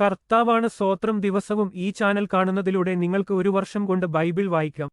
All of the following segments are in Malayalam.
കർത്താവാണ് സ്വോത്രം ദിവസവും ഈ ചാനൽ കാണുന്നതിലൂടെ നിങ്ങൾക്ക് ഒരു വർഷം കൊണ്ട് ബൈബിൾ വായിക്കാം.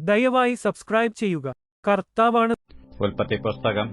ദയവായി സബ്സ്ക്രൈബ് ചെയ്യുക. കർത്താവാണ് ഉൽപ്പത്തി പുസ്തകം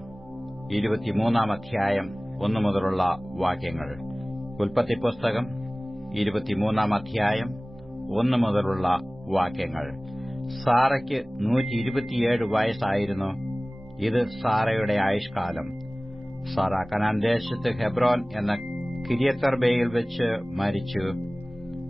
ഇരുപത്തിമൂന്നാം അധ്യായം ഒന്നു മുതലുള്ള വാക്യങ്ങൾ. ഉൽപ്പത്തി പുസ്തകം ഇരുപത്തിമൂന്നാം അധ്യായം ഒന്നു മുതലുള്ള വാക്യങ്ങൾ. സാറയ്ക്ക് നൂറ്റി ഇരുപത്തിയേഴ് വയസ്സായിരുന്നു. ഇത് സാറയുടെ ആയുഷ്കാലം. സാറ കനാൻ ദേശത്ത് ഹെബ്രോൻ എന്ന കിരിയത്തർബയിൽ വെച്ച് മരിച്ചു.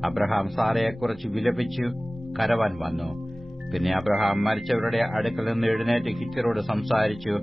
അബ്രഹാം സാറയെക്കുറിച്ച് വിലപിച്ചു കരവാൻ വന്നു. പിന്നെ അബ്രഹാം മരിച്ചവരുടെ അടുക്കൽ നിന്ന് എഴുന്നേറ്റ് ഹിത്യരോട് സംസാരിച്ചു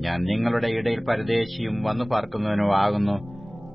ഞാൻ നിങ്ങളുടെ ഇടയിൽ പരദേശിയും വന്നു പാർക്കുന്നവനോ ആകുന്നു.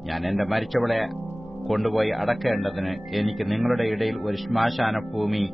ഞാൻ എന്റെ മരിച്ചവളെ കൊണ്ടുപോയി അടക്കേണ്ടതിന് എനിക്ക് നിങ്ങളുടെ ഇടയിൽ ഒരു ശ്മശാന ഭൂമി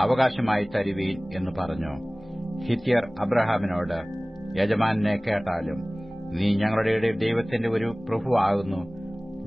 അവകാശമായി തരുവീൻ എന്ന് പറഞ്ഞു. ഹിത്യർ അബ്രഹാമിനോട് യജമാനെ കേട്ടാലും നീ ഞങ്ങളുടെ ഇടയിൽ ദൈവത്തിന്റെ ഒരു പ്രഭുവാകുന്നു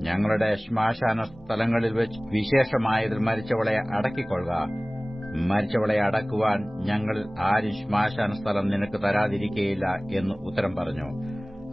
ഞങ്ങളുടെ ശ്മശാന സ്ഥലങ്ങളിൽ വെച്ച് വിശേഷമായതിൽ മരിച്ചവളെ അടക്കിക്കൊള്ളുക. മരിച്ചവളെ അടക്കുവാൻ ഞങ്ങൾ ആരും ശ്മശാന സ്ഥലം നിനക്ക് തരാതിരിക്കയില്ല എന്ന് ഉത്തരം പറഞ്ഞു.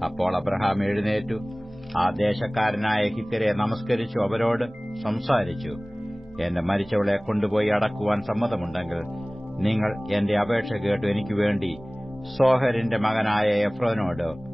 അപ്പോൾ അബ്രഹാം എഴുന്നേറ്റു. ആ ദേശക്കാരനായ ഹിത്തരെ നമസ്കരിച്ചു. അവരോട് സംസാരിച്ചു. എന്റെ മരിച്ചവളെ കൊണ്ടുപോയി അടക്കുവാൻ സമ്മതമുണ്ടെങ്കിൽ നിങ്ങൾ എന്റെ അപേക്ഷ കേട്ടു. എനിക്ക് വേണ്ടി സോഹരിന്റെ മകനായ എഫ്രോനോട്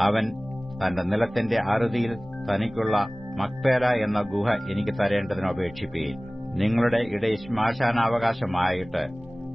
അവൻ തന്റെ നിലത്തിന്റെ അറുതിയിൽ തനിക്കുള്ള മക്പേല എന്ന ഗുഹ എനിക്ക് തരേണ്ടതിന് അപേക്ഷിപ്പീൻ. നിങ്ങളുടെ ഇടയിൽ ശ്മശാനാവകാശമായിട്ട്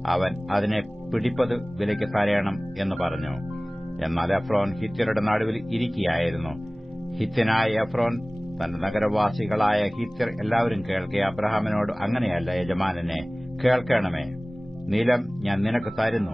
അവൻ അതിനെ പിടിപ്പത് വിലയ്ക്ക് തരയണം എന്ന് പറഞ്ഞു. എന്നാൽ എഫ്രോൻ ഹിത്യരുടെ നടുവിൽ ഇരിക്കുകയായിരുന്നു. ഹിത്യനായ എഫ്രോൻ തന്റെ നഗരവാസികളായ ഹിത്യർ എല്ലാവരും കേൾക്കെ അബ്രഹാമിനോട് അങ്ങനെയല്ല യജമാനനെ കേൾക്കണമേ. നിലം ഞാൻ നിനക്ക് തരുന്നു.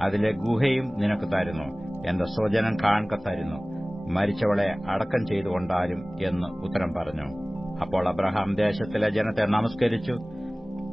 അതിലെ ഗുഹയും നിനക്ക് തരുന്നു. എന്റെ സ്വജനം കാണുക തരുന്നു. മരിച്ചവളെ അടക്കം ചെയ്തുകൊണ്ടാലും എന്ന് ഉത്തരം പറഞ്ഞു. അപ്പോൾ അബ്രഹാം ദേശത്തിലെ ജനത്തെ നമസ്കരിച്ചു.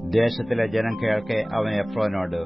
ദേശത്തിലെ ജനം കേൾക്കെ അവൻ എഫ്രോനോട്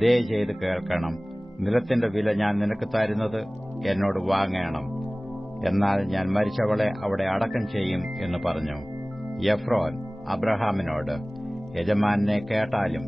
ദേ ചെയ്ത് കേൾക്കണം. നിലത്തിന്റെ വില ഞാൻ നിനക്ക് തരുന്നത് എന്നോട് വാങ്ങണം. എന്നാൽ ഞാൻ മരിച്ചവളെ അവിടെ അടക്കം ചെയ്യും എന്ന് പറഞ്ഞു. യഫ്രോൻ അബ്രഹാമിനോട് യജമാനെ കേട്ടാലും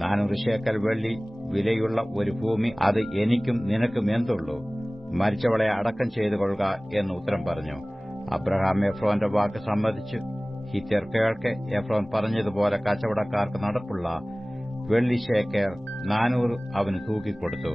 നാനൂറ് ശേക്കൽ വെള്ളി വിലയുള്ള ഒരു ഭൂമി അത് എനിക്കും നിനക്കും എന്തുള്ളൂ? മരിച്ചവളെ അടക്കം ചെയ്തു കൊള്ളുക എന്ന് ഉത്തരം പറഞ്ഞു. അബ്രഹാം എഫ്രോന്റെ വാക്ക് സമ്മതിച്ചു. ഹിത്യർ കേൾക്കെ എഫ്രോൻ പറഞ്ഞതുപോലെ കച്ചവടക്കാർക്ക് നടപ്പുള്ള വെള്ളിശേക്കർ നാനൂറ് അവന് തൂക്കിക്കൊടുത്തു.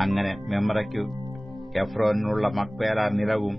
അങ്ങനെ മെമ്മറയ്ക്കു എഫ്രോനുള്ള മക്പേല നിലവും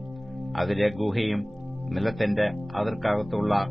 അതിലെ ഗുഹയും നിലത്തിന്റെ അതിർക്കകത്തുള്ള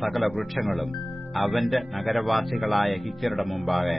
സകല വൃക്ഷങ്ങളും അവന്റെ നഗരവാസികളായ ഹിത്യരുടെ മുമ്പാകെ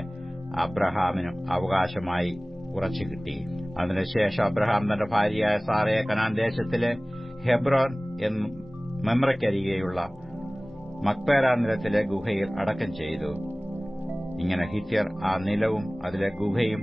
അബ്രഹാമിനും അവകാശമായി. ഉറച്ചു കിട്ടി. അതിനുശേഷം അബ്രഹാം തന്റെ ഭാര്യയായ സാറയെ കനാൻ ദേശത്തിലെ ഹെബ്രോൻ എന്ന മെമ്രയ്ക്കരികെയുള്ള മക്പേര നിലത്തിലെ ഗുഹയിൽ അടക്കം ചെയ്തു. ഇങ്ങനെ ഹിത്യർ ആ നിലവും അതിലെ ഗുഹയും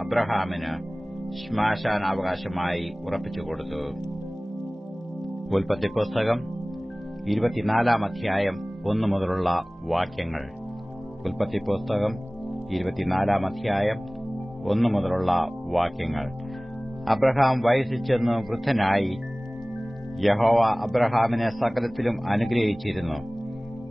അബ്രഹാമിന് ശ്മശാനാവകാശമായി ഉറപ്പിച്ചു കൊടുത്തു. ഉൽപ്പത്തി പുസ്തകം ഇരുപത്തിനാലാം അധ്യായം ഒന്നു മുതലുള്ള വാക്യങ്ങൾ. ഉൽപ്പത്തി പുസ്തകം ഇരുപത്തിനാലാം അധ്യായം ഒന്നു മുതലുള്ള വാക്യങ്ങൾ. അബ്രഹാം വയസ്സിച്ചെന്ന് വൃദ്ധനായി. യഹോവ അബ്രഹാമിനെ സകലത്തിലും അനുഗ്രഹിച്ചിരുന്നു.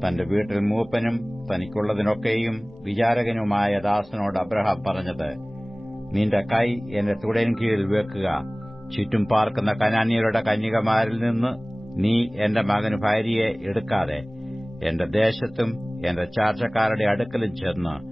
തന്റെ വീട്ടിൽ മൂപ്പനും തനിക്കുള്ളതിനൊക്കെയും വിചാരകനുമായ ദാസനോട് അബ്രഹാം പറഞ്ഞത് നിന്റെ കൈ എന്റെ തുടയൻ കീഴിൽ വെക്കുക. ചുറ്റും പാർക്കുന്ന കനാനിയരുടെ കന്യകമാരിൽ നിന്ന് നീ എന്റെ മകന് ഭാര്യയെ എടുക്കാതെ എന്റെ ദേശത്തും എന്റെ ചാർച്ചക്കാരുടെ അടുക്കലും ചെന്ന്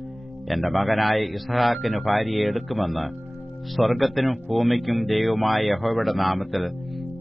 എന്റെ മകനായ ഇസഹാക്കിന് ഭാര്യയെ എടുക്കുമെന്ന് സ്വർഗത്തിനും ഭൂമിക്കും ദൈവമായ യഹോവയുടെ നാമത്തിൽ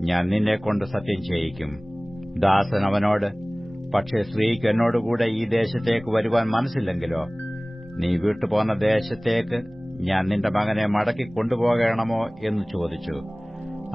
ഞാൻ നിന്നെക്കൊണ്ട് സത്യം ചെയ്യിക്കും. ദാസൻ അവനോട് പക്ഷേ സ്ത്രീക്ക് എന്നോടുകൂടെ ഈ ദേശത്തേക്ക് വരുവാൻ മനസ്സില്ലെങ്കിലോ? നീ വിട്ടുപോന്ന ദേശത്തേക്ക് ഞാൻ നിന്റെ മകനെ മടക്കി കൊണ്ടുപോകണമോ? എന്ന് ചോദിച്ചു.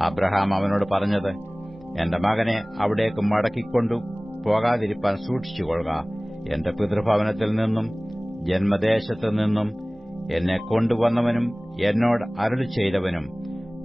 അബ്രഹാം അവനോട് പറഞ്ഞത് എന്റെ മകനെ അവിടേക്ക് മടക്കിക്കൊണ്ടു പോകാതിരിപ്പാൻ സൂക്ഷിച്ചുകൊള്ളുക. എന്റെ പിതൃഭവനത്തിൽ നിന്നും ജന്മദേശത്തു നിന്നും എന്നെ കൊണ്ടുവന്നവനും എന്നോട് അരുളി ചെയ്തവനും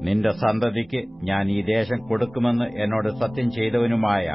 നിന്റെ സന്തതിക്ക് ഞാൻ ഈ ദേശം കൊടുക്കുമെന്ന് എന്നോട് സത്യം ചെയ്തവനുമായ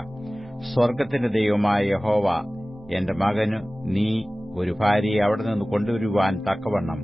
സ്വർഗത്തിന്റെ ദൈവമായ യഹോവ എന്റെ മകന് നീ ഒരു ഭാര്യയെ അവിടെ നിന്ന് കൊണ്ടുവരുവാൻ തക്കവണ്ണം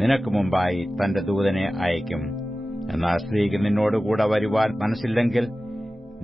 നിനക്ക് മുമ്പായി തന്റെ ദൂതനെ അയക്കും എന്നാൽ സ്ത്രീക്ക് നിന്നോടുകൂടെ വരുവാൻ മനസ്സില്ലെങ്കിൽ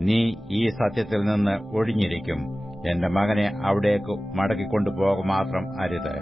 നീ ഈ സത്യത്തിൽ നിന്ന് ഒഴിഞ്ഞിരിക്കും. എന്റെ മകനെ അവിടേക്ക് മടക്കിക്കൊണ്ടുപോക മാത്രം അരുത്.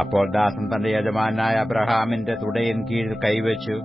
അപ്പോൾ ദാസൻ തന്റെ യജമാനായ അബ്രഹാമിന്റെ തുടയിൻ കീഴിൽ കൈവച്ചു.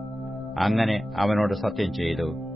അങ്ങനെ അവനോട് സത്യം ചെയ്തു.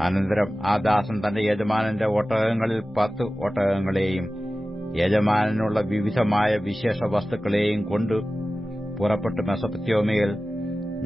അനന്തരം ആ ദാസൻ തന്റെ യജമാനന്റെ ഒട്ടകങ്ങളിൽ പത്ത് ഒട്ടകങ്ങളെയും യജമാനനുള്ള വിവിധമായ വിശേഷ വസ്തുക്കളെയും കൊണ്ട് പുറപ്പെട്ട് മെസപ്പത്യോമയിൽ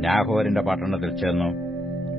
നാഹോരിന്റെ പട്ടണത്തിൽ ചെന്നു.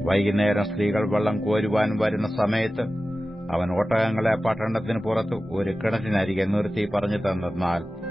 വൈകുന്നേരം സ്ത്രീകൾ വെള്ളം കോരുവാൻ വരുന്ന സമയത്ത് അവൻ ഓട്ടകങ്ങളെ പട്ടണത്തിന് പുറത്ത് ഒരു കിണറ്റിനരികെ നിർത്തി പറഞ്ഞു തന്നാൽ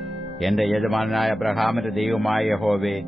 എന്റെ യജമാനായ അബ്രഹാമിന്റെ ദൈവമായ യഹോവേ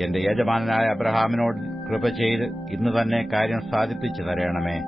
എന്റെ യജമാനായ അബ്രഹാമിനോട് കൃപ ചെയ്ത് ഇന്ന് തന്നെ കാര്യം സാധിപ്പിച്ചു തരണമേ.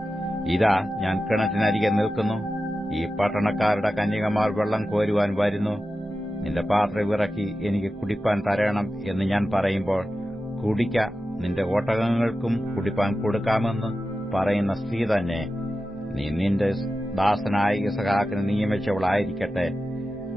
ഇതാ ഞാൻ കിണറ്റിനരികെ നിൽക്കുന്നു. ഈ പട്ടണക്കാരുടെ കന്യകമാർ വെള്ളം കോരുവാൻ വരുന്നു. നിന്റെ പാത്രം വിറക്കി എനിക്ക് കുടിപ്പാൻ തരണം എന്ന് ഞാൻ പറയുമ്പോൾ കുടിക്ക. നിന്റെ ഓട്ടകങ്ങൾക്കും കുടിപ്പാൻ കൊടുക്കാമെന്ന് പറയുന്ന സ്ത്രീ തന്നെ. നീ നിന്റെ ദാസനായ ഇസഹാക്കിന് നിയമിച്ചവളായിരിക്കട്ടെ.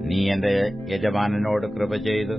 നീ എന്റെ യജമാനനോട് കൃപ ചെയ്തു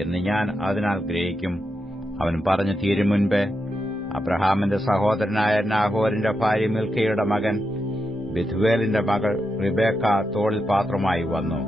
എന്ന് ഞാൻ അതിനാൽ ഗ്രഹിക്കും അവൻ പറഞ്ഞു തീരും മുൻപേ അബ്രഹാമിന്റെ സഹോദരനായ നാഹോരിന്റെ ഭാര്യ മിൽക്കയുടെ മകൻ ബിഥുവേലിന്റെ മകൾ റിബേക്ക തോളിൽ പാത്രമായി വന്നു.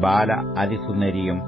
ബാല അതിസുന്ദരിയും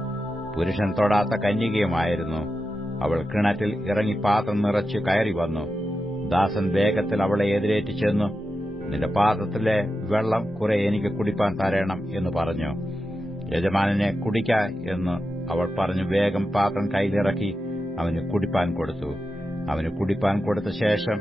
പുരുഷൻ തൊടാത്ത കന്യകയുമായിരുന്നു. അവൾ കിണറ്റിൽ ഇറങ്ങി പാത്രം നിറച്ച് കയറി വന്നു. ദാസൻ വേഗത്തിൽ അവളെ എതിരേറ്റ് ചെന്നു. നിന്റെ പാത്രത്തിലെ വെള്ളം കുറെ എനിക്ക് കുടിപ്പാൻ തരണം എന്ന് പറഞ്ഞു. യജമാനെ കുടിക്ക എന്ന് അവൾ പറഞ്ഞു. വേഗം പാത്രം കയ്യിലിറക്കി അവന് കുടിപ്പാൻ കൊടുത്തു. അവന് കുടിപ്പാൻ കൊടുത്ത ശേഷം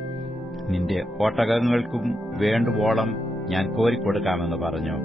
നിന്റെ ഒട്ടകങ്ങൾക്കും വേണ്ടുവോളം ഞാൻ കോരിക്കൊടുക്കാമെന്ന് പറഞ്ഞു.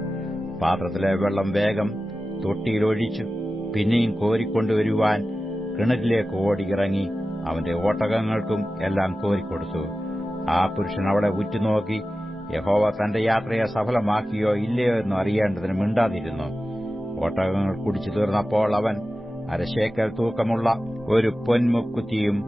പാത്രത്തിലെ വെള്ളം വേഗം തൊട്ടിയിലൊഴിച്ചു പിന്നെയും കോരിക്കൊണ്ടുവരുവാൻ കിണറ്റിലേക്ക് ഓടിയിറങ്ങി അവന്റെ ഓട്ടകങ്ങൾക്കും എല്ലാം കോരിക്കൊടുത്തു. ആ പുരുഷൻ അവിടെ ഉറ്റുനോക്കി യഹോവ തന്റെ യാത്രയെ സഫലമാക്കിയോ ഇല്ലയോ എന്ന് അറിയേണ്ടതിന് മിണ്ടാതിരുന്നു. ഒട്ടകങ്ങൾ കുടിച്ചു തീർന്നപ്പോൾ അവൻ അരശേക്കൽ തൂക്കമുള്ള ഒരു പൊന്മുക്കുത്തിയും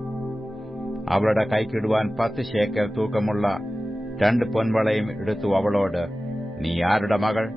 അവളുടെ കൈക്കിടുവാൻ പത്ത് ശേക്കൽ തൂക്കമുള്ള രണ്ട് പൊൻവളയും എടുത്തു അവളോട് നീ ആരുടെ മകൾ?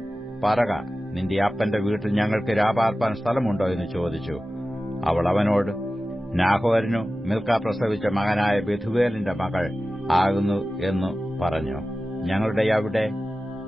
പറക നിന്റെ അപ്പന്റെ വീട്ടിൽ ഞങ്ങൾക്ക് രാപാർപ്പാൻ സ്ഥലമുണ്ടോ? എന്ന് ചോദിച്ചു. അവൾ അവനോട് നാഹോരനു മിൽക്ക പ്രസവിച്ച മകനായ ബിധുവേലിന്റെ മകൾ ആകുന്നു എന്ന് പറഞ്ഞു. ഞങ്ങളുടെ അവിടെ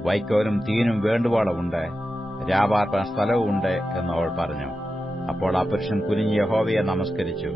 വൈക്കോലും തീനും വേണ്ടുവോളമുണ്ട് സ്ഥലവും സ്ഥലവുമുണ്ട് അവൾ പറഞ്ഞു. അപ്പോൾ ആ പുരുഷൻ കുനിഞ്ഞ് യഹോവയെ നമസ്കരിച്ചു.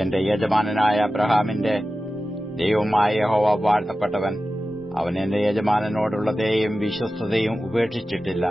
എന്റെ യജമാനനായ അബ്രഹാമിന്റെ ദൈവമായ യഹോവ വാഴ്ത്തപ്പെട്ടവൻ അവൻ എന്റെ യജമാനനോടുള്ള ദയയും വിശ്വസ്തതയും ഉപേക്ഷിച്ചിട്ടില്ല.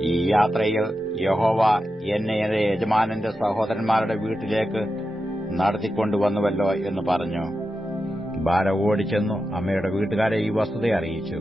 ഈ യാത്രയിൽ യഹോവ എന്നെ എന്റെ യജമാനന്റെ സഹോദരന്മാരുടെ വീട്ടിലേക്ക് നടത്തിക്കൊണ്ടുവന്നുവല്ലോ എന്ന് പറഞ്ഞു. ബാല ഓടിച്ചെന്നു അമ്മയുടെ വീട്ടുകാരെ ഈ വസ്തുത അറിയിച്ചു.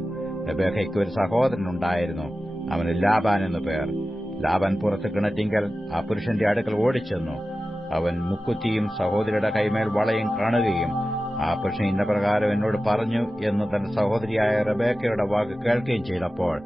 റബേഖയ്ക്ക് ഒരു സഹോദരനുണ്ടായിരുന്നു. അവന് ലാബാൻ എന്നു പേർ. ലാബാൻ പുറത്ത് കിണറ്റിങ്കൽ ആ പുരുഷന്റെ അടുക്കൽ ഓടിച്ചെന്നു. അവൻ മുക്കുത്തിയും സഹോദരിയുടെ കൈമേൽ വളയും കാണുകയും ആ പുരുഷൻ ഇന്ന പ്രകാരം എന്നോട് പറഞ്ഞു എന്ന് തന്റെ സഹോദരിയായ റബേക്കയുടെ വാക്ക് കേൾക്കുകയും ചെയ്തപ്പോൾ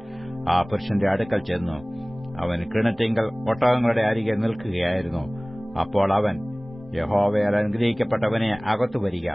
ആ പുരുഷന്റെ അടുക്കൽ ചെന്നു. അവൻ കിണറ്റിങ്കൽ ഒട്ടകങ്ങളുടെ അരികെ നിൽക്കുകയായിരുന്നു. അപ്പോൾ അവൻ യഹോവയാൽ അനുഗ്രഹിക്കപ്പെട്ടവനെ അകത്തു വരിക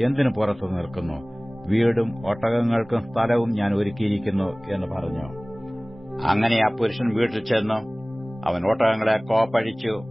എന്തിനു പുറത്തു നിൽക്കുന്നു? വീടും ഒട്ടകങ്ങൾക്കും സ്ഥലവും ഞാൻ ഒരുക്കിയിരിക്കുന്നു എന്ന് പറഞ്ഞു. അങ്ങനെ ആ പുരുഷൻ വീട്ടിൽ ചെന്നു. അവൻ ഒട്ടകങ്ങളെ കോപ്പഴിച്ചു.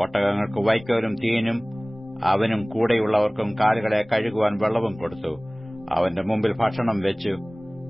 ഒട്ടകങ്ങൾക്ക് വൈക്കോലും തീനും അവനും കൂടെയുള്ളവർക്കും കാലുകളെ കഴുകുവാൻ വെള്ളവും കൊടുത്തു. അവന്റെ മുമ്പിൽ ഭക്ഷണം വെച്ചു.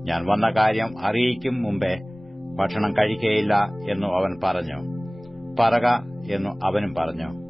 ഞാൻ വന്ന കാര്യം അറിയിക്കും മുമ്പേ ഭക്ഷണം കഴിക്കയില്ല എന്നു അവൻ പറഞ്ഞു. പറക എന്നു അവനും പറഞ്ഞു.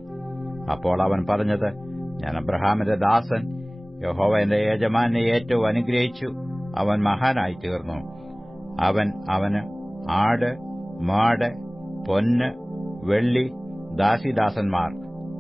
അപ്പോൾ അവൻ പറഞ്ഞത് ഞാൻ അബ്രഹാമിന്റെ ദാസൻ. യഹോവ എന്റെ യജമാനെ ഏറ്റവും അനുഗ്രഹിച്ചു. അവൻ മഹാനായി തീർന്നു. അവൻ അവന് ആട് മാട് പൊന്ന് വെള്ളി ദാസിദാസന്മാർ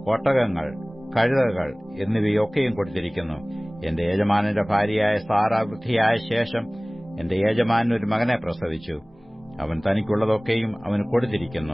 ഒട്ടകങ്ങൾ കഴുതകൾ എന്നിവയൊക്കെയും കൊടുത്തിരിക്കുന്നു. എന്റെ യജമാനന്റെ ഭാര്യയായ സാറ വൃദ്ധിയായ ശേഷം എന്റെ യജമാനൻ ഒരു മകനെ പ്രസവിച്ചു. അവൻ തനിക്കുള്ളതൊക്കെയും അവന് കൊടുത്തിരിക്കുന്നു.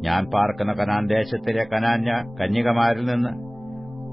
ഞാൻ പാർക്കുന്ന കനാൻ ദേശത്തിലെ കനാന്യ കന്യകമാരിൽ നിന്ന്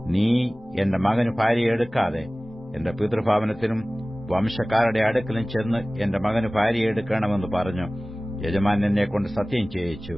നീ എന്റെ മകന് ഭാര്യയെ എടുക്കാതെ എന്റെ പിതൃഭവനത്തിനും വംശക്കാരുടെ അടുക്കലും ചെന്ന് എന്റെ മകന് ഭാര്യയെ എടുക്കണമെന്ന് പറഞ്ഞു. യജമാൻ എന്നെ കൊണ്ട് സത്യം ചെയ്യിച്ചു.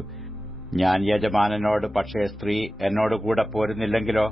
ഞാൻ യജമാനനോട് പക്ഷേ സ്ത്രീ എന്നോട് കൂടെ പോരുന്നില്ലെങ്കിലോ?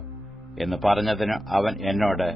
എന്ന് പറഞ്ഞതിന് അവൻ എന്നോട്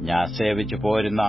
ഞാൻ സേവിച്ചു പോരുന്ന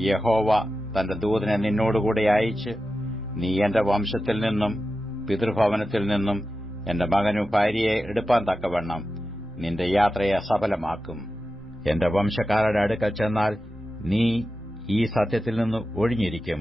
യഹോവ തന്റെ ദൂതനെ നിന്നോടുകൂടെ അയച്ച് നീ എന്റെ വംശത്തിൽ നിന്നും പിതൃഭവനത്തിൽ നിന്നും എന്റെ മകനു ഭാര്യയെ എടുപ്പാൻ തക്കവണ്ണം നിന്റെ യാത്രയെ സഫലമാക്കും. എന്റെ വംശക്കാരുടെ അടുക്കൽ ചെന്നാൽ നീ ഈ സത്യത്തിൽ നിന്ന് ഒഴിഞ്ഞിരിക്കും.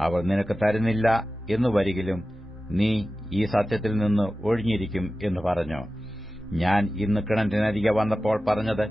അവർ നിനക്ക് തരുന്നില്ല എന്നു വരികിലും നീ ഈ സത്യത്തിൽ നിന്ന് ഒഴിഞ്ഞിരിക്കും എന്ന് പറഞ്ഞു. ഞാൻ ഇന്ന് കിണറ്റിനരികെ വന്നപ്പോൾ പറഞ്ഞത്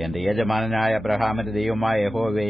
എന്റെ യജമാനനായ അബ്രഹാമിന്റെ ദൈവമായ യഹോവേ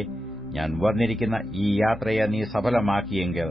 ഞാൻ വന്നിരിക്കുന്ന ഈ യാത്രയെ നീ സഫലമാക്കിയെങ്കിൽ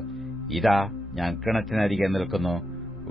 ഇതാ ഞാൻ കിണറ്റിനരികെ നിൽക്കുന്നു.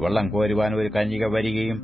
വെള്ളം കോരുവാൻ ഒരു കഞ്ഞിക വരികയും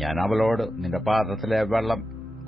ഞാൻ അവളോട് നിന്റെ പാത്രത്തിലെ വെള്ളം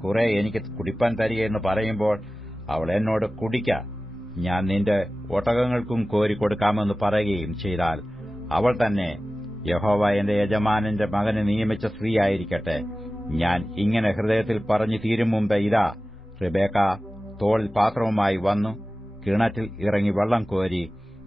കുറെ എനിക്ക് കുടിപ്പാൻ തരികയെന്ന് പറയുമ്പോൾ അവൾ എന്നോട് കുടിക്ക ഞാൻ നിന്റെ ഒട്ടകങ്ങൾക്കും കോരി കൊടുക്കാമെന്ന് പറയുകയും ചെയ്താൽ അവൾ തന്നെ യഹോവ എന്റെ യജമാനന്റെ മകന് നിയമിച്ച സ്ത്രീയായിരിക്കട്ടെ. ഞാൻ ഇങ്ങനെ ഹൃദയത്തിൽ പറഞ്ഞു തീരും മുമ്പ് ഇതാ റിബേക്ക തോൾ പാത്രവുമായി വന്നു കിണറ്റിൽ ഇറങ്ങി വെള്ളം കോരി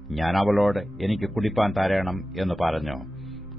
ഞാൻ അവളോട് എനിക്ക് കുടിപ്പാൻ തരണം എന്ന് പറഞ്ഞു.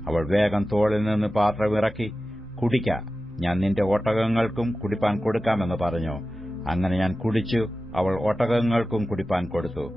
അവൾ വേഗം തോളിൽ നിന്ന് പാത്രം ഇറക്കി കുടിക്ക. ഞാൻ നിന്റെ ഓട്ടകങ്ങൾക്കും കുടിപ്പാൻ കൊടുക്കാമെന്ന് പറഞ്ഞു. അങ്ങനെ ഞാൻ കുടിച്ചു അവൾ ഓട്ടകങ്ങൾക്കും കുടിപ്പാൻ കൊടുത്തു.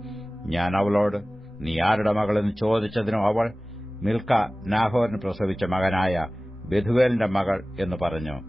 ഞാൻ അവളോട് നീ ആരുടെ മകളെന്ന് ചോദിച്ചതിനോ അവൾ? മിൽക്ക നാഹോറിന് പ്രസവിച്ച മകനായ ബധുവേലിന്റെ മകൾ എന്ന് പറഞ്ഞു.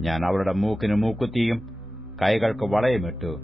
ഞാൻ അവളുടെ മൂക്കിന് മൂക്കുത്തിയും കൈകൾക്ക് വളയുമിട്ടു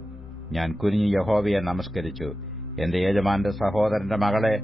ഞാൻ കുനിഞ്ഞ് യഹോവയെ നമസ്കരിച്ചു. എന്റെ യജമാന്റെ സഹോദരന്റെ മകളെ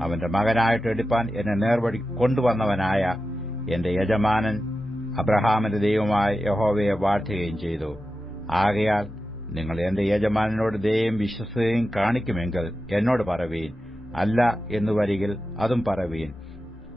അവന്റെ മകനായിട്ട് എടുപ്പാൻ എന്നെ നേർവഴി കൊണ്ടുവന്നവനായ എന്റെ യജമാനൻ അബ്രഹാമിന്റെ ദൈവമായ യഹോവയെ വാഴ്ത്തുകയും ചെയ്തു. ആകയാൽ നിങ്ങൾ എന്റെ യജമാനോട് ദയയും വിശ്വസുകയും കാണിക്കുമെങ്കിൽ എന്നോട് പറവീൻ. അല്ല എന്നു വരികിൽ അതും പറവീൻ.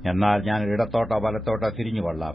എന്നാൽ ഞാൻ ഇടത്തോട്ടോ വലത്തോട്ടോ തിരിഞ്ഞുകൊള്ളാം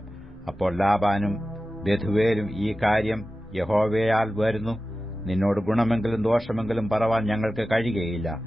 അപ്പോൾ ലാബാനും ബധുവേലും ഈ കാര്യം യഹോവയാൽ വരുന്നു. നിന്നോട് ഗുണമെങ്കിലും ദോഷമെങ്കിലും പറവാൻ ഞങ്ങൾക്ക് കഴിയുകയില്ല.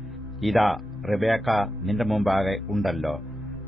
ഇതാ റിബേക്ക നിന്റെ മുമ്പാകെ ഉണ്ടല്ലോ.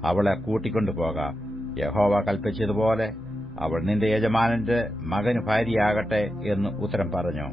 അവളെ കൂട്ടിക്കൊണ്ടുപോകാം. യഹോവ കൽപ്പിച്ചതുപോലെ അവൾ നിന്റെ യജമാനന്റെ മകന് ഭാര്യയാകട്ടെ എന്ന് ഉത്തരം പറഞ്ഞു.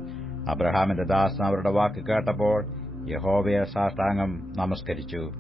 അബ്രഹാമിന്റെ ദാസൻ അവരുടെ വാക്ക് കേട്ടപ്പോൾ യഹോവയെ സാഷ്ടാംഗം നമസ്കരിച്ചു.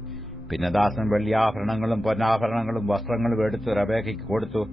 പിന്നെ ദാസൻ വെള്ളിയാഭരണങ്ങളും പൊന്നാഭരണങ്ങളും വസ്ത്രങ്ങളും എടുത്ത് റബേഖയ്ക്ക് കൊടുത്തു.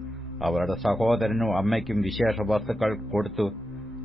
അവരുടെ സഹോദരനും അമ്മയ്ക്കും വിശേഷ വസ്തുക്കൾ കൊടുത്തു.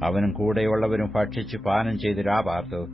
അവനും കൂടെയുള്ളവരും ഭക്ഷിച്ച് പാനം ചെയ്ത് രാപാർത്തു.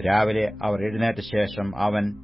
രാവിലെ അവർ എഴുന്നേറ്റ ശേഷം അവൻ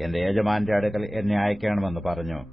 എന്റെ യജമാന്റെ അടുക്കൽ എന്നെ അയക്കണമെന്ന് പറഞ്ഞു.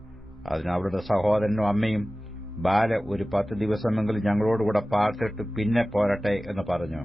അതിന് അവരുടെ സഹോദരനും അമ്മയും ബാല ഒരു പത്ത് ദിവസമെങ്കിലും ഞങ്ങളോടുകൂടെ പാർത്തിട്ട് പിന്നെ പോരട്ടെ എന്ന് പറഞ്ഞു.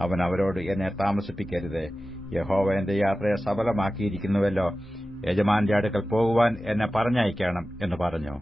അവൻ അവരോട് എന്നെ താമസിപ്പിക്കരുത്. യഹോവ എന്റെ യാത്രയെ സഫലമാക്കിയിരിക്കുന്നുവല്ലോ. യജമാന്റെ അടുക്കൽ പോകുവാൻ എന്നെ പറഞ്ഞയക്കണം എന്ന് പറഞ്ഞു.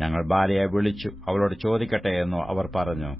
ഞങ്ങൾ ബാലയെ വിളിച്ചു അവളോട് ചോദിക്കട്ടെ എന്നു അവർ പറഞ്ഞു.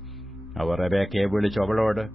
അവർ റബേക്കയെ വിളിച്ചു അവളോട്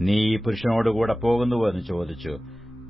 നീ ഈ പുരുഷനോടുകൂടെ പോകുന്നുവെന്ന് ചോദിച്ചു.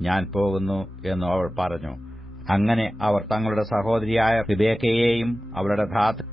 ഞാൻ പോകുന്നു എന്നു അവൾ പറഞ്ഞു. അങ്ങനെ അവർ തങ്ങളുടെ സഹോദരിയായ റിബേക്കയെയും അവളുടെ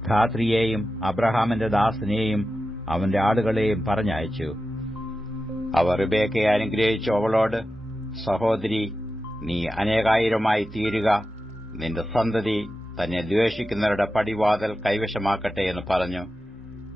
ധാത്രിയെയും അബ്രഹാമിന്റെ ദാസിനെയും അവന്റെ ആളുകളെയും പറഞ്ഞയച്ചു. അവർ റിബേക്കയെ അനുഗ്രഹിച്ചു. അവളോട് സഹോദരി നീ അനേകായിരമായി തീരുക. നിന്റെ സന്തതി തന്നെ ദ്വേഷിക്കുന്നവരുടെ പടിവാതൽ കൈവശമാക്കട്ടെ എന്ന് പറഞ്ഞു.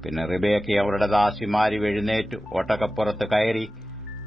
പിന്നെ റിബേക്ക അവരുടെ ദാസിമാരി എഴുന്നേറ്റ്. ഒട്ടകപ്പുറത്ത് കയറി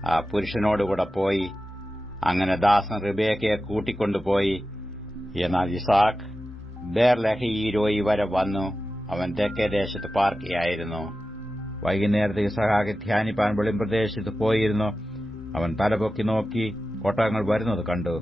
ആ പുരുഷനോടുകൂടെ പോയി. അങ്ങനെ ദാസൻ റിബേക്കയെ കൂട്ടിക്കൊണ്ടുപോയി. എന്നാൽ ഇസാഖ് ബേർലഹീരോയി വരെ വന്നു. അവൻ തെക്കേ ദേശത്ത് പാർക്കുകയായിരുന്നു വൈകുന്നേരത്തെ ഇസഹാക്ക് ധ്യാനിപ്പാൻ വെളിമ്പ്രദേശത്ത് പോയിരുന്നു. അവൻ തലപൊക്കി നോക്കി ഒട്ടകങ്ങൾ വരുന്നത് കണ്ടു.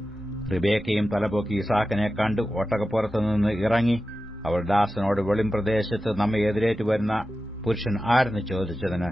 റിബേക്കയും തലപൊക്കി ഇസാക്കിനെ കണ്ടു ഒട്ടകപ്പുറത്തു നിന്ന് ഇറങ്ങി. അവൾ ദാസനോട് വെളിമ്പ്രദേശത്ത് നമ്മെ എതിരേറ്റ് വരുന്ന പുരുഷൻ ആരെന്ന് ചോദിച്ചതിന്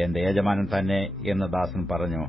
എന്റെ യജമാനൻ തന്നെ എന്ന് ദാസൻ പറഞ്ഞു.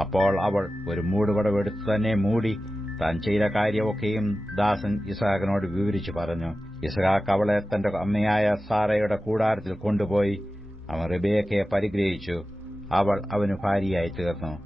അപ്പോൾ അവൾ ഒരു മൂടുപടവെടുത്ത് തന്നെ മൂടി താൻ ചെയ്ത കാര്യമൊക്കെയും ദാസൻ ഇസഹാക്കിനോട് വിവരിച്ചു പറഞ്ഞു. ഇസഹാക്ക് അവളെ തന്റെ അമ്മയായ സാറയുടെ കൂടാരത്തിൽ കൊണ്ടുപോയി അവൻ റിബേക്കയെ പരിഗ്രഹിച്ചു. അവൾ അവന് ഭാര്യയായി തീർന്നു.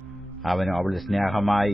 അവനും അവൾ സ്നേഹമായി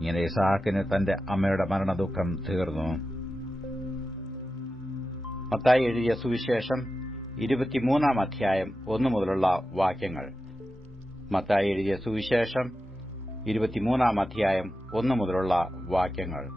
ഇങ്ങനെ ഇസഹാക്കിന് തന്റെ അമ്മയുടെ മരണദുഃഖം തീർന്നു. മത്തായി എഴുതിയ സുവിശേഷം ഇരുപത്തിമൂന്നാം അധ്യായം ഒന്നു മുതലുള്ള വാക്യങ്ങൾ. മത്തായി എഴുതിയ സുവിശേഷം ഇരുപത്തിമൂന്നാം അധ്യായം ഒന്നു മുതലുള്ള വാക്യങ്ങൾ.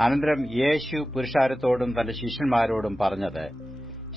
അനന്തരം യേശു പുരുഷാരത്തോടും തന്റെ ശിഷ്യന്മാരോടും പറഞ്ഞത്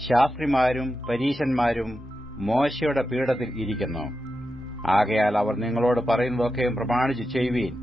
ശാസ്ത്രിമാരും പരീശന്മാരും മോശയുടെ പീഠത്തിൽ ഇരിക്കുന്നു. ആകയാൽ അവർ നിങ്ങളോട് പറയുന്നതൊക്കെയും പ്രമാണിച്ച് ചെയ്യുവീൻ.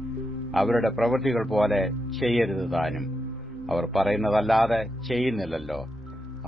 അവരുടെ പ്രവൃത്തികൾ പോലെ ചെയ്യരുത് താനും. അവർ പറയുന്നതല്ലാതെ ചെയ്യുന്നില്ലല്ലോ.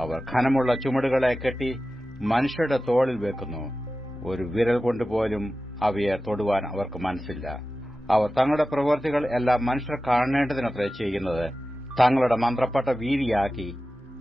അവർ ഖനമുള്ള ചുമടുകളെ കെട്ടി മനുഷ്യരുടെ തോളിൽ വെക്കുന്നു. ഒരു വിരൽ കൊണ്ടുപോലും അവയെ തൊടുവാൻ അവർക്ക് മനസ്സില്ല. അവർ തങ്ങളുടെ പ്രവൃത്തികൾ എല്ലാം മനുഷ്യർ കാണേണ്ടതിനത്ര ചെയ്യുന്നത്. തങ്ങളുടെ മന്ത്രപ്പെട്ട വീതിയാക്കി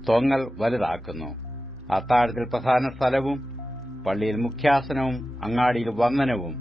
തൊങ്ങൽ വലുതാക്കുന്നു. അത്താഴത്തിൽ പ്രധാന സ്ഥലവും പള്ളിയിൽ മുഖ്യാസനവും അങ്ങാടിയിൽ വന്ദനവും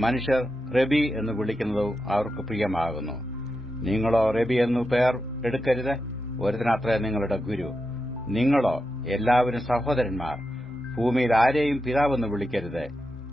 മനുഷ്യർ റബി എന്ന് വിളിക്കുന്നത് അവർക്ക് പ്രിയമാകുന്നു. നിങ്ങളോ റബി എന്നു പേർ എടുക്കരുത്. ഒരുത്തിനത്രേ നിങ്ങളുടെ ഗുരു. നിങ്ങളോ എല്ലാവരും സഹോദരന്മാർ. ഭൂമിയിൽ ആരെയും പിതാവെന്ന് വിളിക്കരുത്.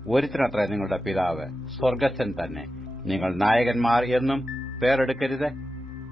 ഒരുത്തിനത്രേ നിങ്ങളുടെ പിതാവ്. സ്വർഗസ്ഥൻ തന്നെ. നിങ്ങൾ നായകന്മാർ എന്നും പേരെടുക്കരുത്.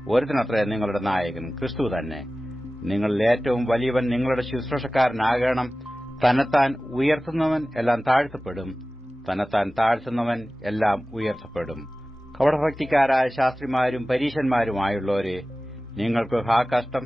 ഒരുത്തിനത്രേ നിങ്ങളുടെ നായകൻ ക്രിസ്തു തന്നെ. നിങ്ങളിൽ ഏറ്റവും വലിയവൻ നിങ്ങളുടെ ശുശ്രൂഷക്കാരനാകണം. തന്നെത്താൻ ഉയർത്തുന്നവൻ എല്ലാം താഴ്ത്തപ്പെടും. തന്നെത്താൻ താഴ്ത്തുന്നവൻ എല്ലാം ഉയർത്തപ്പെടും. കവടഭക്തിക്കാരായ ശാസ്ത്രിമാരും പരീശന്മാരുമായുള്ളവരെ നിങ്ങൾക്ക് ഹാ കഷ്ടം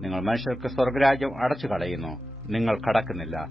നിങ്ങൾ മനുഷ്യർക്ക് സ്വർഗരാജ്യം അടച്ചു കളയുന്നു നിങ്ങൾ കടക്കുന്നില്ല.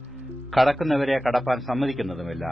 കടക്കുന്നവരെ കടപ്പാൻ സമ്മതിക്കുന്നതുമില്ല.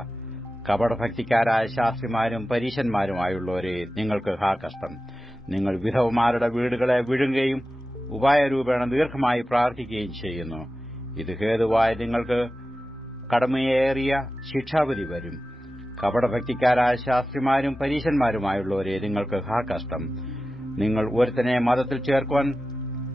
കപടഭക്തിക്കാരായ ശാസ്ത്രിമാരും പരീശന്മാരുമായുള്ളവരെ നിങ്ങൾക്ക് ഹാ കഷ്ടം. നിങ്ങൾ വിധവമാരുടെ വീടുകളെ വിഴുങ്ങുകയും ഉപായരൂപേണ ദീർഘമായി പ്രാർത്ഥിക്കുകയും ചെയ്യുന്നു. ഇത് ഹേതുവായി നിങ്ങൾക്ക് കടമയേറിയ ശിക്ഷാപതി വരും. കപടഭക്തിക്കാരായ ശാസ്ത്രിമാരും പരീശന്മാരുമായുള്ളവരെ നിങ്ങൾക്ക് ഹാ കഷ്ടം. നിങ്ങൾ ഒരുത്തനെ മതത്തിൽ ചേർക്കുവാൻ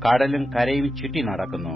കടലും കരയും ചുറ്റി നടക്കുന്നു.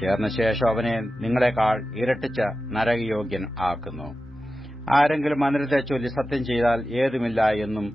ചേർന്ന ശേഷം അവനെ നിങ്ങളെക്കാൾ ഇരട്ടിച്ച നരകയോഗ്യൻ ആക്കുന്നു. ആരെങ്കിലും മന്ദിരത്തെ ചൊല്ലി സത്യം ചെയ്താൽ ഏതുമില്ല എന്നും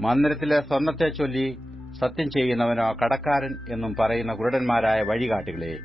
മന്ദിരത്തിലെ സ്വർണത്തെ ചൊല്ലി സത്യം ചെയ്യുന്നവനോ കടക്കാരൻ എന്നും പറയുന്ന കുരുടന്മാരായ വഴികാട്ടികളെ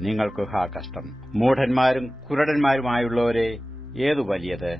നിങ്ങൾക്ക് ഹാ കഷ്ടം. മൂഢന്മാരും കുരുടന്മാരുമായുള്ളവരെ ഏതു വലിയത്?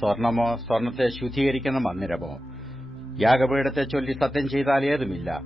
സ്വർണമോ സ്വർണത്തെ ശുദ്ധീകരിക്കുന്ന മന്ദിരമോ? യാഗപീഠത്തെ ചൊല്ലി സത്യം ചെയ്താൽ ഏതുമില്ല?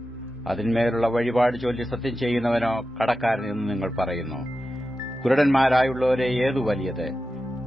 അതിന്മേലുള്ള വഴിപാട് ചൊല്ലി സത്യം ചെയ്യുന്നവനോ കടക്കാരൻ എന്ന് നിങ്ങൾ പറയുന്നു. കുരുടന്മാരായുള്ളവരെ ഏതു വലിയത്?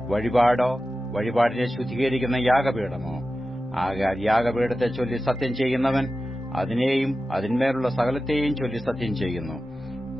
വഴിപാടോ വഴിപാടിനെ ശുദ്ധീകരിക്കുന്ന യാഗപീഠമോ? ആകാൽ യാഗപീഠത്തെ ചൊല്ലി സത്യം ചെയ്യുന്നവൻ അതിനെയും അതിന്മേലുള്ള സകലത്തെയും ചൊല്ലി സത്യം ചെയ്യുന്നു.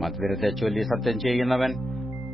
മത്വരത്തെ ചൊല്ലി സത്യം ചെയ്യുന്നവൻ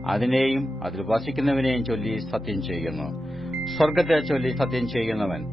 അതിനെയും അതിൽ വസിക്കുന്നവനെയും ചൊല്ലി സത്യം ചെയ്യുന്നു. സ്വർഗത്തെ ചൊല്ലി സത്യം ചെയ്യുന്നവൻ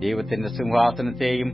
ദൈവത്തിന്റെ സിംഹാസനത്തെയും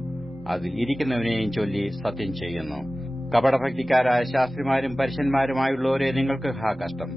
അതിൽ ഇരിക്കുന്നവനെയും ചൊല്ലി സത്യം ചെയ്യുന്നു. കപടഭക്തിക്കാരായ ശാസ്ത്രിമാരും പരുഷന്മാരുമായുള്ളവരെ നിങ്ങൾക്ക് ഹാ കഷ്ടം.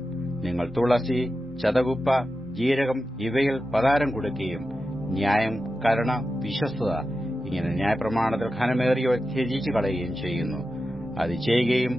നിങ്ങൾ തുളസി ചതകുപ്പ ജീരകം ഇവയിൽ പതാരം കൊടുക്കുകയും ന്യായം കരുണ വിശ്വസ്തത ഇങ്ങനെ ന്യായപ്രമാണത്തിൽ ഘനമേറിയ ത്യജിച്ചു കളയുകയും ചെയ്യുന്നു. അത് ചെയ്യുകയും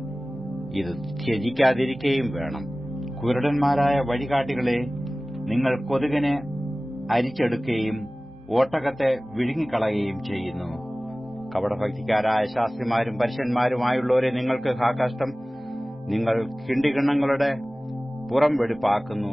ഇത് ത്യജിക്കാതിരിക്കുകയും വേണം. കുരുടന്മാരായ വഴികാട്ടികളെ നിങ്ങൾ കൊതുകിനെ അരിച്ചെടുക്കുകയും ഓട്ടകത്തെ വിഴുങ്ങിക്കളയുകയും ചെയ്യുന്നു. കപടഭക്തിക്കാരായ ശാസ്ത്രിമാരും പരുഷന്മാരുമായുള്ളവരെ നിങ്ങൾക്ക് ഹാകഷ്ടം നിങ്ങൾ കിണ്ടികിണ്ണങ്ങളുടെ പുറം വെടിപ്പാക്കുന്നു.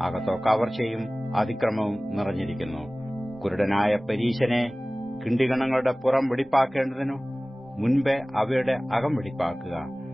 അകത്തോ കവർച്ചയും അതിക്രമവും നിറഞ്ഞിരിക്കുന്നു. കുരുടനായ പരീശനെ കിണ്ടിഗണങ്ങളുടെ പുറം വെടിപ്പാക്കേണ്ടതിനു മുൻപേ അവയുടെ അകം വെടിപ്പാക്കുക.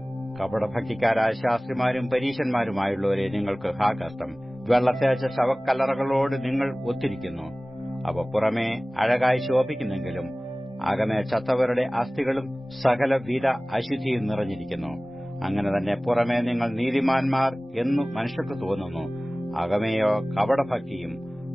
കപടഭക്തിക്കാരായ ശാസ്ത്രിമാരും പരീശന്മാരുമായുള്ളവരെ നിങ്ങൾക്ക് ഹാ കഷ്ടം. വെള്ളത്തേച്ച ശവക്കല്ലറകളോട് നിങ്ങൾ ഒത്തിരിക്കുന്നു. അവ പുറമേ അഴകായി ശോഭിക്കുന്നെങ്കിലും അകമേ ചത്തവരുടെ അസ്ഥികളും സകല വിധ അശുദ്ധിയും നിറഞ്ഞിരിക്കുന്നു. അങ്ങനെ തന്നെ പുറമേ നിങ്ങൾ നീതിമാന്മാർ എന്നു മനുഷ്യർക്ക് തോന്നുന്നു. അകമേയോ കപടഭക്തിയും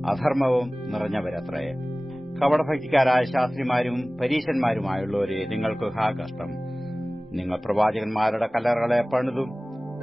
അധർമ്മവും നിറഞ്ഞവരത്രേ. കപടഭക്തിക്കാരായ ശാസ്ത്രിമാരും പരീശന്മാരുമായുള്ളവരെ നിങ്ങൾക്ക് ഹാ കഷ്ടം. നിങ്ങൾ പ്രവാചകന്മാരുടെ കല്ലറകളെ പണിതും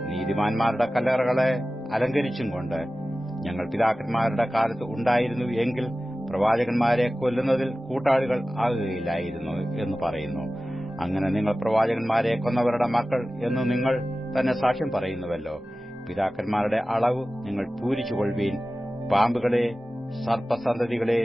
നീതിമാന്മാരുടെ കല്ലറകളെ അലങ്കരിച്ചും കൊണ്ട് ഞങ്ങൾ പിതാക്കന്മാരുടെ കാലത്ത് ഉണ്ടായിരുന്നു എങ്കിൽ പ്രവാചകന്മാരെ കൊല്ലുന്നതിൽ കൂട്ടാളികൾ ആകുകയില്ലായിരുന്നു എന്ന് പറയുന്നു. അങ്ങനെ നിങ്ങൾ പ്രവാചകന്മാരെ കൊന്നവരുടെ മക്കൾ എന്ന് നിങ്ങൾ തന്നെ സാക്ഷ്യം പറയുന്നുവല്ലോ. പിതാക്കന്മാരുടെ അളവ് നിങ്ങൾ പൂരിച്ചുകൊള്ളുവീൻ. പാമ്പുകളെ സർപ്പസന്തതികളെ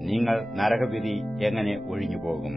നിങ്ങൾ നരകവിധി എങ്ങനെ ഒഴിഞ്ഞുപോകും?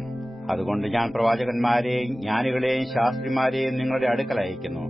അതുകൊണ്ട് ഞാൻ പ്രവാചകന്മാരെയും ജ്ഞാനികളെയും ശാസ്ത്രിമാരെയും നിങ്ങളുടെ അടുക്കൽ അയക്കുന്നു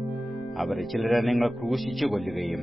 അവർ ചിലരെ നിങ്ങൾ ക്രൂശിച്ചു കൊല്ലുകയും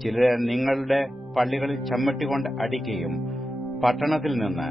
ചിലരെ നിങ്ങളുടെ പള്ളികളിൽ ചമ്മട്ടികൊണ്ട് അടിക്കുകയും പട്ടണത്തിൽ നിന്ന്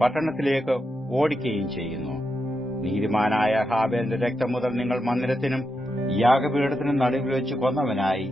പട്ടണത്തിലേക്ക് ഓടിക്കുകയും ചെയ്യുന്നു. നീതിമാനായ ഹാബേലിന്റെ രക്തം മുതൽ നിങ്ങൾ മന്ദിരത്തിനും യാഗപീഠത്തിനും നടുവിൽ വെച്ച് കൊന്നവനായി.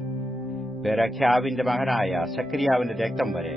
ബെരഖ്യാവിന്റെ മകനായ സക്രിയാവിന്റെ രക്തം വരെ.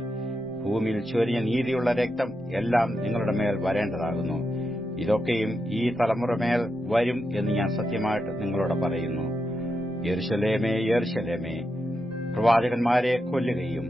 ഭൂമിയിൽ ചൊരിഞ്ഞ നീതിയുള്ള രക്തം എല്ലാം നിങ്ങളുടെ മേൽ വരേണ്ടതാകുന്നു. ഇതൊക്കെയും ഈ തലമുറ മേൽ വരും എന്ന് ഞാൻ സത്യമായിട്ട് നിങ്ങളോട് പറയുന്നു. യർശലേമേ യർശലേമേ പ്രവാചകന്മാരെ കൊല്ലുകയും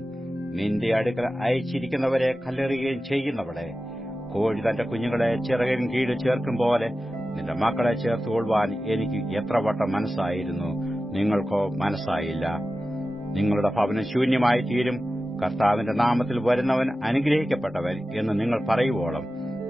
നിന്റെ അടുക്കൽ അയച്ചിരിക്കുന്നവരെ കല്ലെറിയുകയും ചെയ്യുന്നവളെ. കോഴി തന്റെ കുഞ്ഞുങ്ങളെ ചിറകിൻ കീഴ് ചേർക്കും പോലെ നിന്റെ മക്കളെ ചേർത്തുകൊള്ളുവാൻ എനിക്ക് എത്ര വട്ടം മനസ്സായിരുന്നു. നിങ്ങൾക്കോ മനസ്സായില്ല. നിങ്ങളുടെ ഭവനം ശൂന്യമായി തീരും. കർത്താവിന്റെ നാമത്തിൽ വരുന്നവൻ അനുഗ്രഹിക്കപ്പെട്ടവൻ എന്ന് നിങ്ങൾ പറയുവോളം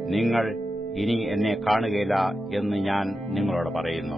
നിങ്ങൾ ഇനി എന്നെ കാണുകയില്ല എന്ന് ഞാൻ നിങ്ങളോട് പറയുന്നു.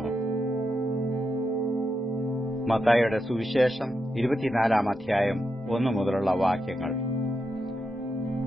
മത്തായുടെ സുവിശേഷം ഇരുപത്തിനാലാം അധ്യായം ഒന്നു മുതലുള്ള വാക്യങ്ങൾ.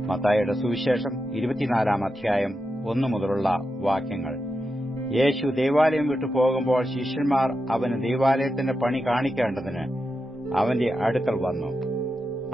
മത്തായുടെ സുവിശേഷം ഇരുപത്തിനാലാം അധ്യായം ഒന്നു മുതലുള്ള വാക്യങ്ങൾ. യേശു ദേവാലയം വിട്ടു പോകുമ്പോൾ ശിഷ്യന്മാർ അവന് ദേവാലയത്തിന്റെ പണി കാണിക്കേണ്ടതിന് അവന്റെ അടുക്കൽ വന്നു.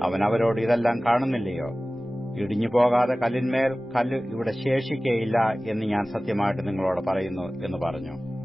അവൻ അവരോട് ഇതെല്ലാം കാണുന്നില്ലയോ? ഇടിഞ്ഞു പോകാതെ കല്ലിന്മേൽ കല്ല് ഇവിടെ ശേഷിക്കേയില്ല എന്ന് ഞാൻ സത്യമായിട്ട് നിങ്ങളോട് പറയുന്നു എന്ന് പറഞ്ഞു.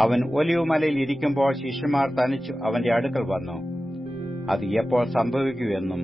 അവൻ ഒലിവുമലയിൽ ഇരിക്കുമ്പോൾ ശിഷ്യന്മാർ തനിച്ചു അവന്റെ അടുക്കൽ വന്നു. അത് എപ്പോൾ സംഭവിക്കുമെന്നും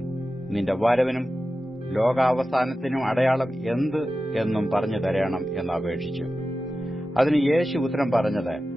നിന്റെ വരവിനും ലോകാവസാനത്തിനും അടയാളം എന്ത് എന്നും പറഞ്ഞു തരണം എന്ന് അപേക്ഷിച്ചു. അതിന് യേശു ഉത്തരം പറഞ്ഞത്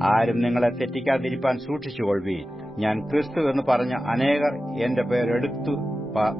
ആരും നിങ്ങളെ തെറ്റിക്കാതിരിപ്പാൻ സൂക്ഷിച്ചുകൊള്ളി ഞാൻ ക്രിസ്തു എന്ന് പറഞ്ഞ അനേകർ എന്റെ പേരെടുത്തു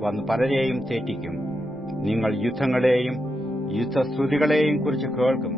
വന്ന് പലരെയും തെറ്റിക്കും. നിങ്ങൾ യുദ്ധങ്ങളെയും യുദ്ധശ്രുതികളെയും കുറിച്ച് കേൾക്കും.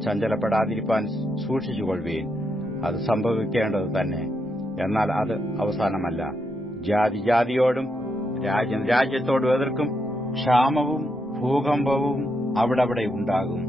ചഞ്ചലപ്പെടാതിരിപ്പാൻ സൂക്ഷിച്ചുകൊള്ളുവീൻ. അത് സംഭവിക്കേണ്ടത് തന്നെ. എന്നാൽ അത് അവസാനമല്ല. ജാതി ജാതിയോടും രാജ്യം രാജ്യത്തോടും എതിർക്കും ക്ഷാമവും ഭൂകമ്പവും അവിടെ ഉണ്ടാകും.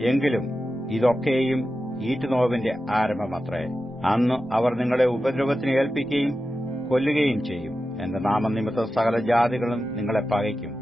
എങ്കിലും ഇതൊക്കെയും ഈറ്റുനോവിന്റെ ആരംഭമത്രേ. അന്ന് അവർ നിങ്ങളെ ഉപദ്രവത്തിന് ഏൽപ്പിക്കുകയും കൊല്ലുകയും ചെയ്യും. എന്റെ നാമനിമിത്തം സകല ജാതികളും നിങ്ങളെ പകയ്ക്കും.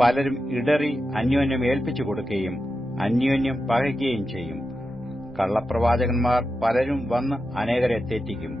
പലരും ഇടറി അന്യോന്യം ഏൽപ്പിച്ചു കൊടുക്കുകയും അന്യോന്യം പകയ്ക്കുകയും ചെയ്യും. കള്ളപ്രവാചകന്മാർ പലരും വന്ന് അനേകരെ തെറ്റിക്കും.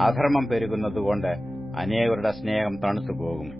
അധർമ്മം പെരുകുന്നതുകൊണ്ട് അനേകരുടെ സ്നേഹം തണുത്തുപോകും.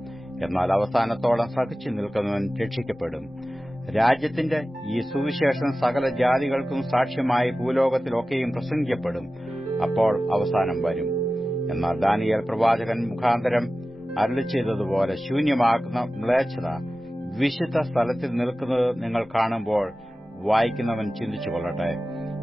എന്നാൽ അവസാനത്തോളം സഹിച്ചു നിൽക്കുന്നവൻ രക്ഷിക്കപ്പെടും. രാജ്യത്തിന്റെ ഈ സുവിശേഷം സകല ജാതികൾക്കും സാക്ഷ്യമായി ഭൂലോകത്തിലൊക്കെയും പ്രസംഗിക്കപ്പെടും. അപ്പോൾ അവസാനം വരും. എന്നാൽ ദാനിയൽ പ്രവാചകൻ മുഖാന്തരം അരളി ചെയ്തതുപോലെ ശൂന്യമാക്കുന്ന മ്ലേച്ഛത വിശുദ്ധ സ്ഥലത്തിൽ നിൽക്കുന്നത് നിങ്ങൾ കാണുമ്പോൾ വായിക്കുന്നവൻ ചിന്തിച്ചു കൊള്ളട്ടെ.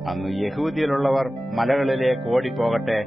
അന്ന് യഹൂദിയിലുള്ളവർ മലകളിലേക്ക് ഓടിപ്പോകട്ടെ.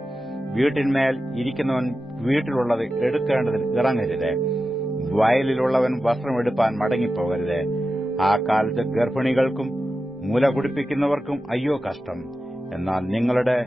വീട്ടിന്മേൽ ഇരിക്കുന്നവൻ വീട്ടിലുള്ളത് എടുക്കേണ്ടതിന് ഇറങ്ങരുത്. വയലിലുള്ളവൻ വസ്ത്രമെടുപ്പാൻ മടങ്ങിപ്പോകരുത്. ആ കാലത്ത് ഗർഭിണികൾക്കും മുല കുടിപ്പിക്കുന്നവർക്കും അയ്യോ കഷ്ടം. എന്നാൽ നിങ്ങളുടെ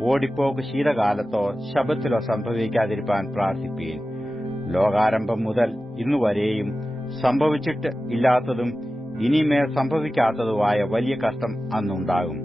ഓടിപ്പോക്ക് ശീതകാലത്തോ ശബത്തിലോ സംഭവിക്കാതിരിക്കാൻ പ്രാർത്ഥിപ്പീൻ. ലോകാരംഭം മുതൽ ഇന്നുവരെയും സംഭവിച്ചിട്ട് ഇല്ലാത്തതും ഇനിമേൽ സംഭവിക്കാത്തതുമായ വലിയ കഷ്ടം അന്നുണ്ടാകും.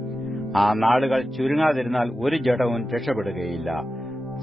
ആ നാളുകൾ ചുരുങ്ങാതിരുന്നാൽ ഒരു ജഡവും രക്ഷപ്പെടുകയില്ല.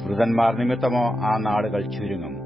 വൃതന്മാർ നിമിത്തമോ ആ നാളുകൾ ചുരുങ്ങും.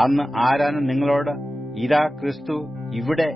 അന്ന് ആരാനും നിങ്ങളോട് ഇതാ ക്രിസ്തു ഇവിടെ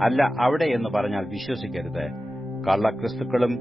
അല്ല അവിടെ എന്ന് പറഞ്ഞാൽ വിശ്വസിക്കരുത്. കള്ളക്രിസ്തുക്കളും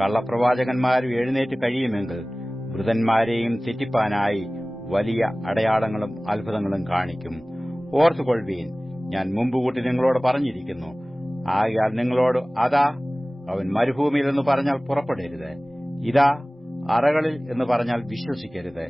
കള്ളപ്രവാചകന്മാരും എഴുന്നേറ്റ് കഴിയുമെങ്കിൽ വൃതന്മാരെയും തെറ്റിപ്പാനായി വലിയ അടയാളങ്ങളും അത്ഭുതങ്ങളും കാണിക്കും. ഓർത്തുകൊള്ളുവീൻ ഞാൻ മുമ്പുകൂട്ടി നിങ്ങളോട് പറഞ്ഞിരിക്കുന്നു. ആകയാൽ നിങ്ങളോട് അതാ അവൻ മരുഭൂമിയിൽ എന്ന് പറഞ്ഞാൽ പുറപ്പെടരുത്. ഇതാ അറകളിൽ എന്ന് പറഞ്ഞാൽ വിശ്വസിക്കരുത്.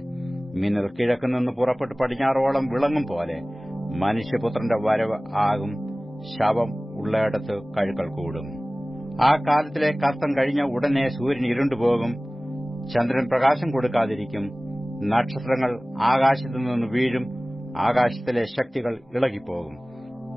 മിന്നൽ കിഴക്കുനിന്ന് പുറപ്പെട്ട് പടിഞ്ഞാറോളം വിളങ്ങും പോലെ മനുഷ്യപുത്രന്റെ വരവ് ആകും. ശവം ഉള്ളയിടത്ത് കഴുക്കൾ കൂടും. ആ കാലത്തിലെ കഷ്ടം കഴിഞ്ഞ ഉടനെ സൂര്യൻ ഇരുണ്ടുപോകും. ചന്ദ്രൻ പ്രകാശം കൊടുക്കാതിരിക്കും. നക്ഷത്രങ്ങൾ ആകാശത്തു നിന്ന് വീഴും. ആകാശത്തിലെ ശക്തികൾ ഇളകിപ്പോകും.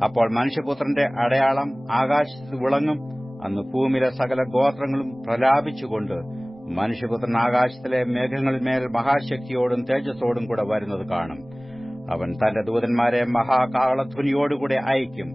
അപ്പോൾ മനുഷ്യപുത്രന്റെ അടയാളം ആകാശത്ത് വിളങ്ങും. അന്ന് ഭൂമിയിലെ സകല ഗോത്രങ്ങളും പ്രലാപിച്ചുകൊണ്ട് മനുഷ്യപുത്രൻ ആകാശത്തിലെ മേഘങ്ങളിന്മേൽ മഹാശക്തിയോടും തേജസ്സോടും കൂടെ വരുന്നത് കാണും. അവൻ തന്റെ ദൂതന്മാരെ മഹാകാളധ്വനിയോടുകൂടെ അയക്കും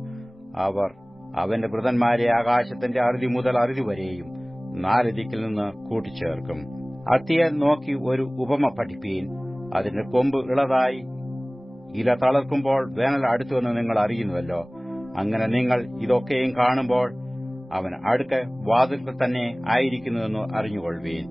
അവർ അവന്റെ വൃതന്മാരെ ആകാശത്തിന്റെ അറുതി മുതൽ അറുതി വരെയും നാല് ദിക്കിൽ നിന്ന് കൂട്ടിച്ചേർക്കും. അത്തിയെ നോക്കി ഒരു ഉപമ പഠിപ്പീൻ. അതിന്റെ കൊമ്പ് ഇളതായി ഇല തളർക്കുമ്പോൾ വേനൽ അടുത്തുവെന്ന് നിങ്ങൾ അറിയുന്നുവല്ലോ. അങ്ങനെ നിങ്ങൾ ഇതൊക്കെയും കാണുമ്പോൾ അവൻ അടുക്ക വാതിൽക്കൽ തന്നെ ആയിരിക്കുന്നുവെന്ന് അറിഞ്ഞുകൊള്ളുവീൻ.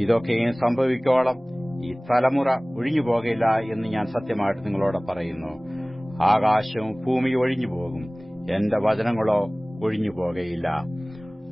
ഇതൊക്കെയും സംഭവിക്കോളം ഈ തലമുറ ഒഴിഞ്ഞുപോകില്ല എന്ന് ഞാൻ സത്യമായിട്ട് നിങ്ങളോട് പറയുന്നു. ആകാശവും ഭൂമിയും ഒഴിഞ്ഞുപോകും എന്റെ വചനങ്ങളോ ഒഴിഞ്ഞു ഒഴിഞ്ഞുപോകയില്ല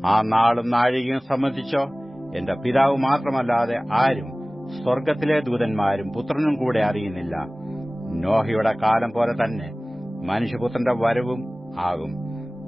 ആ നാളും നാഴികയും സംബന്ധിച്ചോ എന്റെ പിതാവ് മാത്രമല്ലാതെ ആരും സ്വർഗത്തിലെ ദൂതന്മാരും പുത്രനും കൂടെ അറിയുന്നില്ല. നോഹയുടെ കാലം പോലെ തന്നെ മനുഷ്യപുത്രന്റെ വരവും ആകും.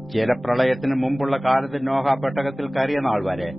ജലപ്രളയത്തിന് മുമ്പുള്ള കാലത്ത് നോഹ പെട്ടകത്തിൽ കയറിയ നാൾ വരെ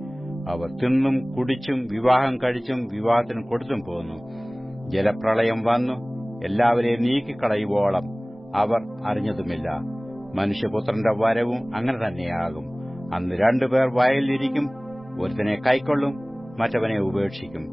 അവർ തിന്നും കുടിച്ചും വിവാഹം കഴിച്ചും വിവാഹത്തിന് കൊടുത്തും പോന്നു. ജലപ്രളയം വന്നു. എല്ലാവരെയും നീക്കിക്കളയുവോളം അവർ അറിഞ്ഞതുമില്ല. മനുഷ്യപുത്രന്റെ വരവും അങ്ങനെ തന്നെയാകും. അന്ന് രണ്ടുപേർ വയലിലിരിക്കും ഒരുത്തനെ കൈക്കൊള്ളും മറ്റവനെ ഉപേക്ഷിക്കും.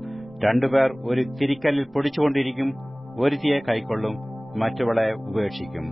രണ്ടുപേർ ഒരു തിരിക്കലിൽ പൊടിച്ചുകൊണ്ടിരിക്കും ഒരുത്തിയെ കൈക്കൊള്ളും മറ്റവളെ ഉപേക്ഷിക്കും.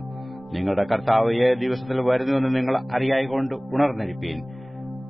നിങ്ങളുടെ കർത്താവ് ഏത് ദിവസത്തിൽ വരുന്നുവെന്ന് നിങ്ങൾ അറിയായിക്കൊണ്ട് ഉണർന്നിരിപ്പീൻ.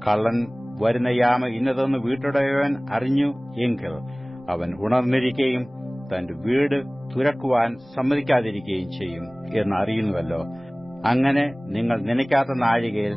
കള്ളൻ വരുന്ന യാമ ഇന്നതെന്ന് വീട്ടുടയവൻ അറിഞ്ഞു എങ്കിൽ അവൻ ഉണർന്നിരിക്കുകയും തന്റെ വീട് തുരക്കുവാൻ സമ്മതിക്കാതിരിക്കുകയും ചെയ്യും എന്ന് അറിയുന്നുവല്ലോ അങ്ങനെ നിങ്ങൾ നനയ്ക്കാത്ത നാഴികയിൽ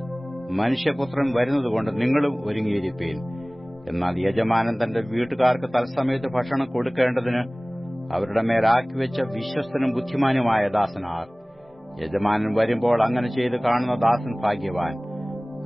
മനുഷ്യപുത്രൻ വരുന്നതുകൊണ്ട് നിങ്ങളും ഒരുങ്ങിയിരിപ്പീൻ. എന്നാൽ യജമാനൻ തന്റെ വീട്ടുകാർക്ക് തത്സമയത്ത് ഭക്ഷണം കൊടുക്കേണ്ടതിന് അവരുടെ മേലാക്കിവെച്ച വിശ്വസ്തനും ബുദ്ധിമാനുമായ ദാസനാർ. യജമാനൻ വരുമ്പോൾ അങ്ങനെ ചെയ്ത് കാണുന്ന ദാസൻ ഭാഗ്യവാൻ.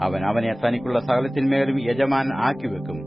അവൻ അവനെ തനിക്കുള്ള സകലത്തിന്മേലും യജമാനൻ ആക്കിവെക്കും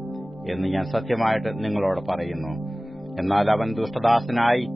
എന്ന് ഞാൻ സത്യമായിട്ട് നിങ്ങളോട് പറയുന്നു. എന്നാൽ അവൻ ദുഷ്ടദാസനായി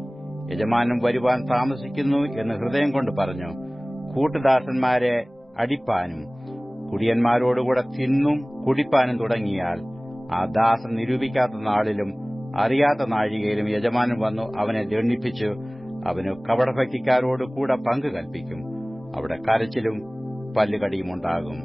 യജമാനൻ വരുവാൻ താമസിക്കുന്നു എന്ന് ഹൃദയം കൊണ്ട് പറഞ്ഞു. കൂട്ടുദാസന്മാരെ അടിപ്പാനും കുടിയന്മാരോടുകൂടെ തിന്നും കുടിപ്പാനും തുടങ്ങിയാൽ ആ ദാസൻ നിരൂപിക്കാത്ത നാളിലും അറിയാത്ത നാഴികയിലും യജമാനൻ വന്നു അവനെ ദണ്ഡിപ്പിച്ചു അവന് കവടഭക്തിക്കാരോടുകൂടെ പങ്ക് കൽപ്പിക്കും. അവിടെ കരച്ചിലും പല്ലുകടിയുമുണ്ടാകും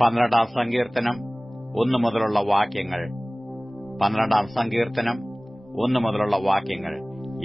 പന്ത്രണ്ടാം സങ്കീർത്തനം ഒന്നു മുതലുള്ള വാക്യങ്ങൾ. പന്ത്രണ്ടാം സങ്കീർത്തനം ഒന്നു മുതലുള്ള വാക്യങ്ങൾ.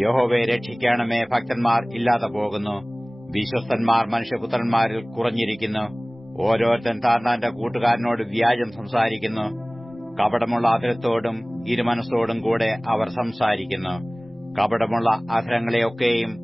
യഹോവയെ രക്ഷിക്കണമേ ഭക്തന്മാർ ഇല്ലാതെ പോകുന്നു. വിശ്വസ്തന്മാർ മനുഷ്യപുത്രന്മാരിൽ കുറഞ്ഞിരിക്കുന്നു. ഓരോരുത്തൻ താൻ താന്റെ കൂട്ടുകാരനോട് വ്യാജം സംസാരിക്കുന്നു. കപടമുള്ള അതിരത്തോടും ഇരുമനസ്സോടും കൂടെ അവർ സംസാരിക്കുന്നു. കപടമുള്ള അധരങ്ങളെയൊക്കെയും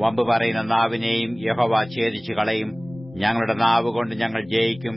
വമ്പ് പറയുന്ന നാവിനെയും യഹോവ ഛേദിച്ചു കളയും. ഞങ്ങളുടെ നാവ് കൊണ്ട് ഞങ്ങൾ ജയിക്കും.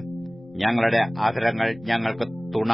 ഞങ്ങളുടെ അധരങ്ങൾ ഞങ്ങൾക്ക് തുണ.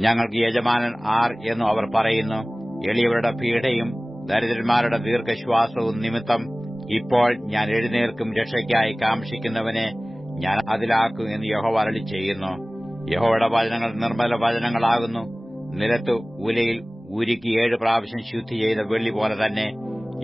ഞങ്ങൾക്ക് യജമാനൻ ആർ എന്നു അവർ പറയുന്നു. എളിയവരുടെ പീഡയും ദരിദ്രന്മാരുടെ ദീർഘശ്വാസവും നിമിത്തം ഇപ്പോൾ ഞാൻ എഴുന്നേൽക്കും രക്ഷയ്ക്കായി കാംക്ഷിക്കുന്നവനെ ഞാൻ അതിലാക്കും എന്ന് യഹോ വരളി ചെയ്യുന്നു. യഹോയുടെ വചനങ്ങൾ നിർമ്മല വചനങ്ങളാകുന്നു. നിലത്ത് ഉലയിൽ ഉരുക്കി ഏഴ് പ്രാവശ്യം ശുദ്ധി ചെയ്ത വെള്ളി പോലെ തന്നെ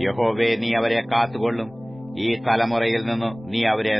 യഹോവേ നീ അവരെ കാത്തുകൊള്ളും. ഈ തലമുറയിൽ നിന്ന് നീ അവരെ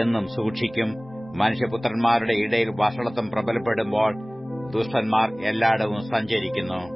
എന്നും സൂക്ഷിക്കും. മനുഷ്യപുത്രന്മാരുടെ ഇടയിൽ വഷളത്വം പ്രബലപ്പെടുമ്പോൾ ദുഷ്ടന്മാർ എല്ലായിടവും സഞ്ചരിക്കുന്നു.